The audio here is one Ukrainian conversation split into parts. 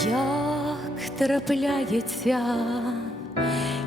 Як трапляється,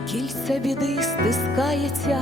кільце біди стискається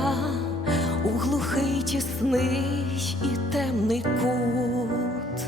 у глухий тісний і темний кут.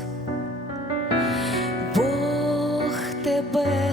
Бог тебе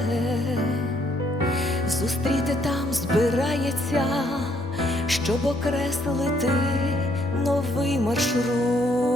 зустріти там збирається, щоб окреслити новий маршрут.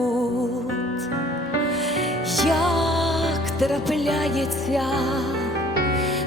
Трапляється,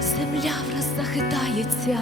земля враз захитається,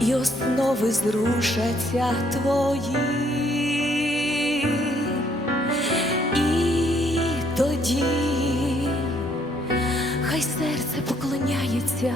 і основи зрушаться твої. І тоді хай серце поклоняється,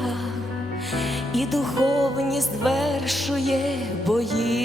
і духовні звершує бої.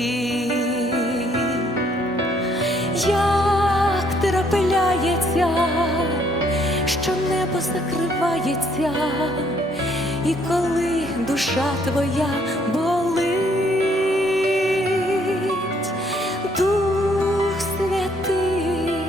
Закривається, і коли душа твоя болить, Дух Святий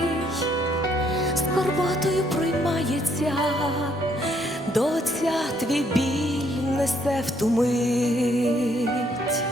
скорботою приймається, до Отця твій біль несе в ту мить.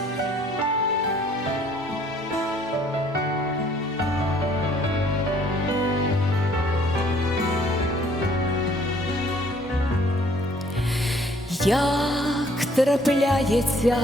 Як трапляється,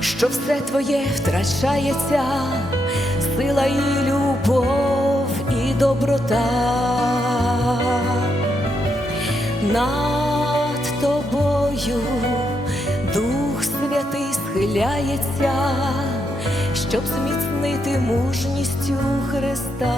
що все твоє втрачається, сила і любов, і доброта. Над тобою Дух Святий схиляється, щоб зміцнити мужністю Христа.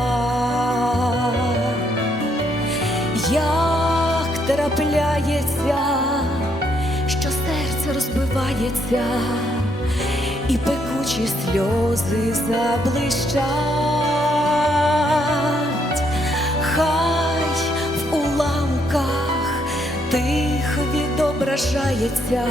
Як трапляється, що серце розбивається, і пекучі сльози заблищать, хай в уламках тих відображається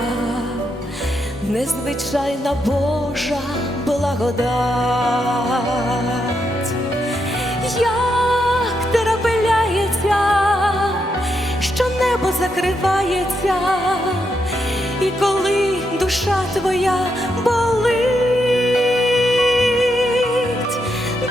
незвичайна Божа благодать. Як закривається, і коли душа твоя болить,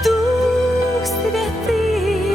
Дух Святий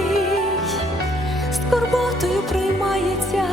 скорботою приймається,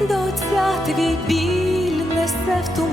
до Отця твій біль несе в ту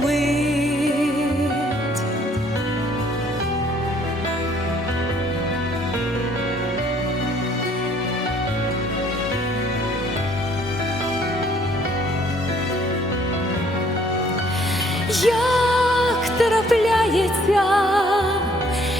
Як трапляється,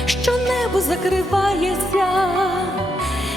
що небо закривається,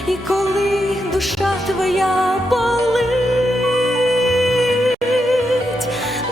і коли душа твоя болить,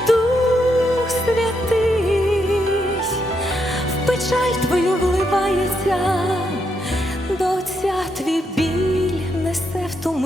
Дух Святий в печаль твою вливається, до Отця твій біль несе в ту.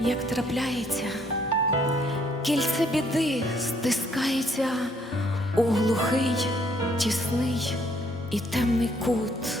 Як трапляється, кільце біди стискається у глухий, тісний і темний кут.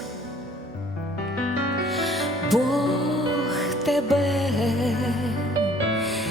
Бог тебе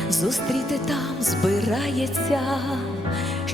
зустріти там збирається,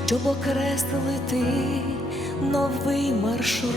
щоб окреслити новий маршрут.